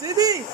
Judy,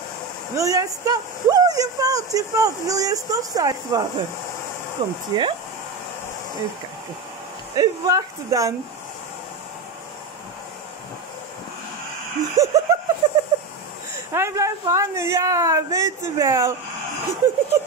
wil jij stop? Oeh, je valt, je valt. Wil jij stofzuigen? Komt ie, hè? Even kijken. Even wachten dan. Hij blijft hangen, ja, weten wel.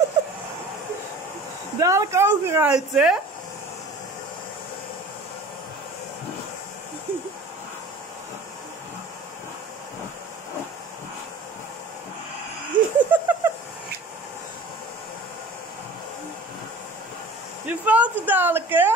Dadelijk ogen eruit, hè? Je valt het dadelijk, hè?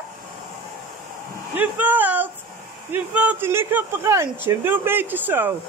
Je valt. Je valt, je ligt op een randje. Doe een beetje zo.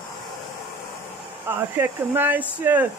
Ah, gekke meisje.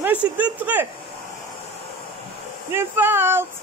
Meisje, doe terug. Je valt.